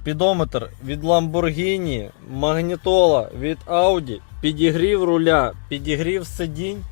спідометр від Lamborghini, магнітола від Audi, підігрів руля, підігрів сидінь,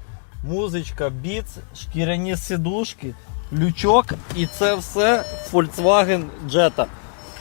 музичка, біц, шкіряні сидушки, лючок і це все Volkswagen Jetta.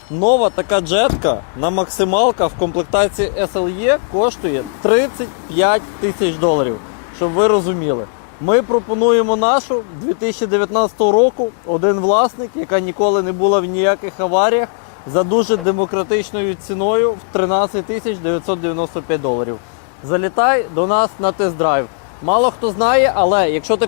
Нова така джетка на максималка в комплектації SLE коштує 35 тисяч доларів. Щоб ви розуміли. Ми пропонуємо нашу 2019 року один власник, яка ніколи не була в ніяких аваріях, за дуже демократичною ціною в 13 тисяч 995 доларів. Залітай до нас на тест-драйв. Мало хто знає, але якщо ти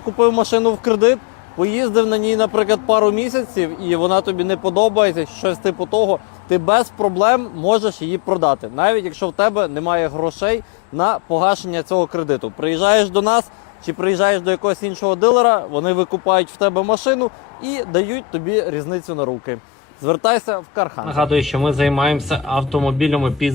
купив машину в кредит, поїздив на ній, наприклад, пару місяців, і вона тобі не подобається, щось типу того, ти без проблем можеш її продати, навіть якщо в тебе немає грошей на погашення цього кредиту. Приїжджаєш до нас чи приїжджаєш до якогось іншого дилера, вони викупають в тебе машину і дають тобі різницю на руки. Звертайся в Кархан. Нагадую, що ми займаємося автомобілями під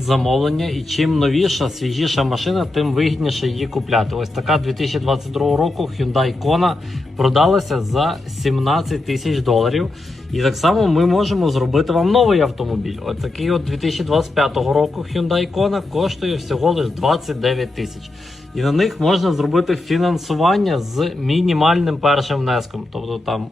замовлення, і чим новіша, свіжіша машина, тим вигідніше її купляти. Ось така 2022 року Hyundai Kona продалася за 17 тисяч доларів. І так само ми можемо зробити вам новий автомобіль. Ось такий от 2025 року Hyundai Kona коштує всього лише 29 тисяч. І на них можна зробити фінансування з мінімальним першим внеском, тобто там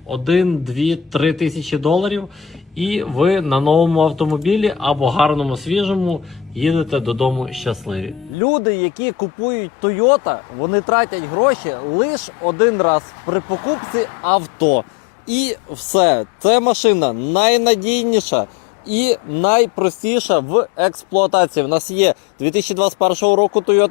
1, 2, 3 тисячі доларів. І ви на новому автомобілі або гарному свіжому їдете додому щасливі. Люди, які купують Toyota, вони тратять гроші лише один раз при покупці авто. І все, це машина найнадійніша і найпростіша в експлуатації. В нас є 2021 року Toyota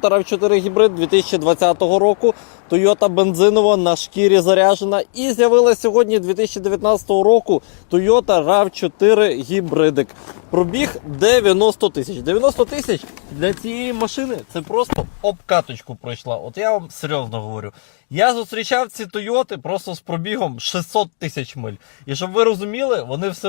RAV4 гібрид, 2020 року Toyota бензинова на шкірі заряджена. І з'явилася сьогодні 2019 року Toyota RAV4 гібридик. Пробіг 90 тисяч. 90 тисяч для цієї машини це просто обкаточку пройшла. От я вам серйозно говорю. Я зустрічав ці Тойоти просто з пробігом 600 тисяч миль. І щоб ви розуміли, вони все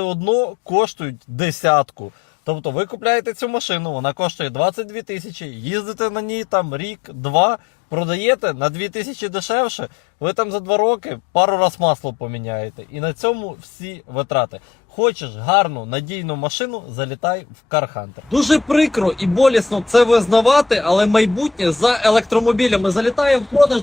одно коштують десятку. Тобто ви купляєте цю машину, вона коштує 22 тисячі, їздите на ній там рік-два, продаєте на 2 тисячі дешевше, ви там за 2 роки пару раз масло поміняєте. І на цьому всі витрати. Хочеш гарну надійну машину, залітай в Car Hunter. Дуже прикро і болісно це визнавати, але майбутнє за електромобілями залітає в продаж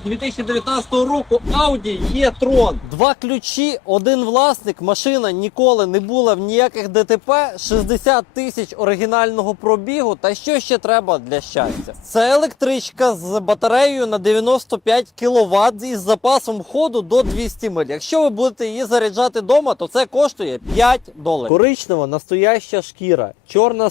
2019 року Audi e-tron. Два ключі, один власник. Машина ніколи не була в ніяких ДТП. 60 тисяч оригінального пробігу. Та що ще треба для щастя? Це електричка з батареєю на 95 кВт із запасом ходу до 200 миль. Якщо ви будете її заряджати вдома, то це коштує 5 доларів. Коричнева настояща шкіра, чорна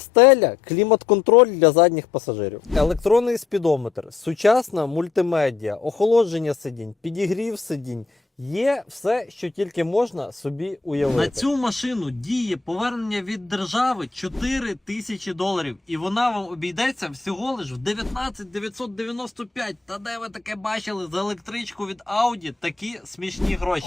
стеля, клімат-контроль для задніх пасажирів, електронний спідометр, сучасна мультимедіа, охолодження сидінь, підігрів сидінь. Є все, що тільки можна собі уявити. На цю машину діє повернення від держави 4 тисячі доларів, і вона вам обійдеться всього лиш в 19 995. Та де ви таке бачили за електричку від Audi такі смішні гроші?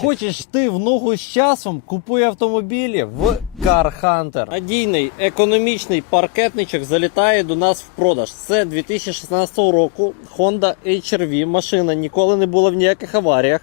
Хочеш ти в ногу з часом? Купуй автомобілі в Car Hunter. Надійний економічний паркетничок залітає до нас в продаж. Це 2016 року Honda HR-V. Машина ніколи не була в ніяких аваріях.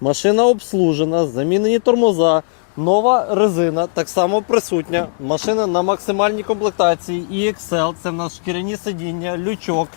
Машина обслужена, замінені тормоза, нова резина так само присутня. Машина на максимальній комплектації EXL, це в нас шкіряні сидіння, лючок,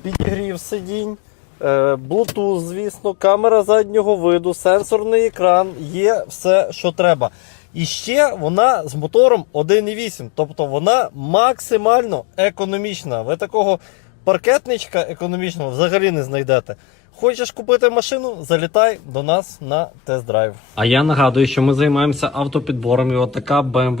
підігрів сидінь, е, Bluetooth, звісно, камера заднього виду, сенсорний екран, є все, що треба. І ще вона з мотором 1.8, тобто вона максимально економічна. Ви такого паркетничка економічного взагалі не знайдете. Хочеш купити машину, залітай до нас на тест-драйв. А я нагадую, що ми займаємося автопідбором. І от така BMW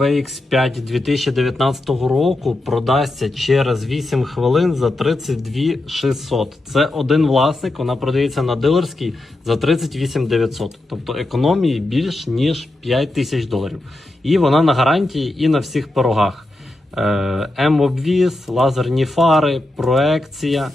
X5 2019 року продасться через 8 хвилин за 32 600. Це один власник. Вона продається на дилерській за 38 900. Тобто економії більш ніж 5 тисяч доларів. І вона на гарантії і на всіх порогах. Е, М-обвіз, лазерні фари, проекція.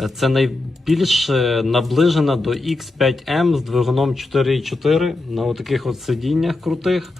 Е, Це найбільш наближена до X5M з двигуном 4.4 на таких от сидіннях крутих.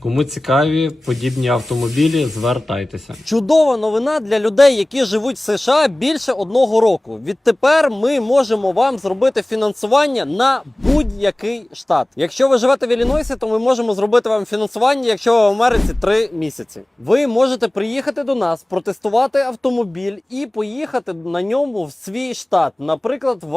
Кому цікаві подібні автомобілі, звертайтеся. Чудова новина для людей, які живуть в США більше одного року. Відтепер ми можемо вам зробити фінансування на будь-який штат. Якщо ви живете в Іллінойсі, то ми можемо зробити вам фінансування, якщо ви в Америці 3 місяці. Ви можете приїхати до нас, протестувати автомобіль і поїхати на ньому в свій штат, наприклад, в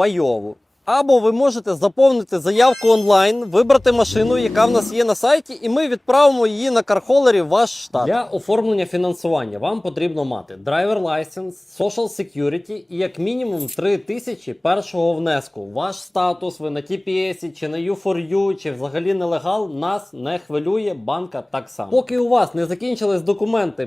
Айову. Або ви можете заповнити заявку онлайн, вибрати машину, яка в нас є на сайті, і ми відправимо її на кархолері в ваш штат. Для оформлення фінансування вам потрібно мати драйвер лайсенс, social security і як мінімум 3 тисячі першого внеску. Ваш статус, ви на TPS чи на U4U, чи взагалі нелегал, нас не хвилює, банка так само. Поки у вас не закінчились документи,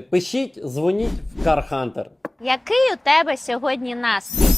пишіть, дзвоніть в CarHunter. Який у тебе сьогодні настрій?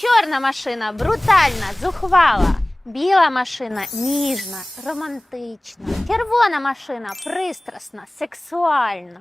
Чорна машина брутальна, зухвала. Біла машина ніжна, романтична. Червона машина пристрасна, сексуальна.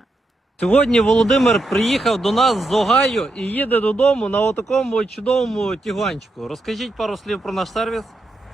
Сьогодні Володимир приїхав до нас з Огайо і їде додому на отакому чудовому тігуанчику. Розкажіть пару слів про наш сервіс.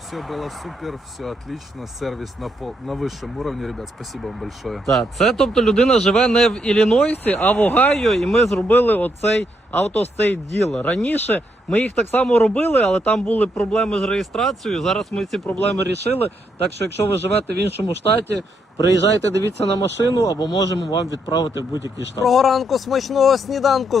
Все было супер, все отлично, сервис на, пол, на высшем уровне, ребят, спасибо вам большое. Так, це тобто людина живе не в Іллінойсі, а в Огайо, і ми зробили оцей автостейт діл. Раніше ми їх так само робили, але там були проблеми з реєстрацією. Зараз ми ці проблеми рішили. Так що, якщо ви живете в іншому штаті, приїжджайте, дивіться на машину, або можемо вам відправити в будь-який штат. Доброго ранку, смачного сніданку.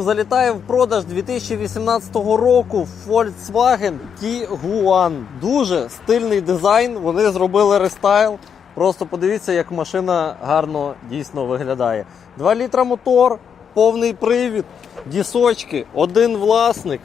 Залітає в продаж 2018 року Volkswagen Tiguan. Дуже стильний дизайн. Вони зробили рестайл. Просто подивіться, як машина гарно дійсно виглядає. 2 літра мотор, повний привід, дісочки, один власник,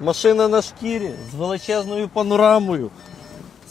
машина на шкірі з величезною панорамою,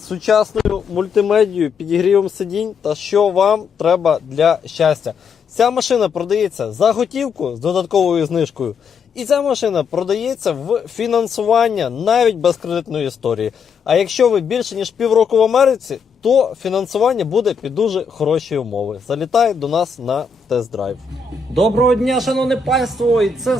сучасною мультимедією, підігрівом сидінь та що вам треба для щастя. Ця машина продається за готівку з додатковою знижкою. І ця машина продається в фінансування навіть без кредитної історії. А якщо ви більше ніж півроку в Америці, то фінансування буде під дуже хороші умови. Залітай до нас на тест-драйв. Доброго дня, шановне панство! Це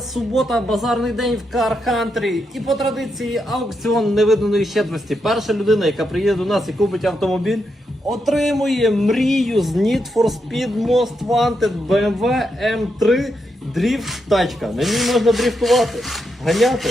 субота, базарний день в Car Country. І по традиції аукціон невиданої щедрості. Перша людина, яка приїде до нас і купить автомобіль, отримує мрію з Need for Speed Most Wanted BMW M3 Drift тачка. На ній можна дрифтувати, ганяти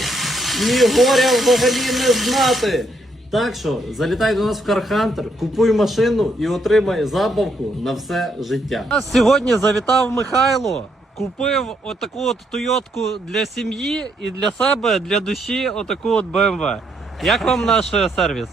і горя взагалі не знати. Так що залітай до нас в CarHunter, купуй машину і отримай забавку на все життя. Сьогодні завітав Михайло. Купив отаку от Тойотку для сім'ї і для себе, для душі, отаку от BMW. Як вам наш е, сервіс?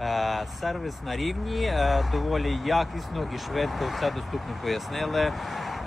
Е, Сервіс на рівні, е, доволі якісно і швидко все доступно пояснили.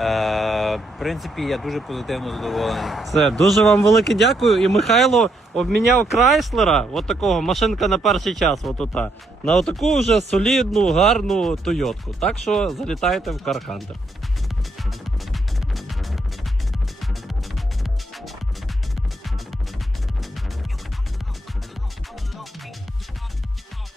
Е, принципі, я дуже позитивно задоволений. Все, дуже вам велике дякую. І Михайло обміняв Крайслера, от такого машинка на перший час, отута, на отаку вже солідну, гарну Тойотку. Так що залітайте в CarHunter.